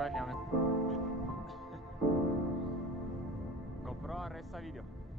parliamo. GoPro arresta video.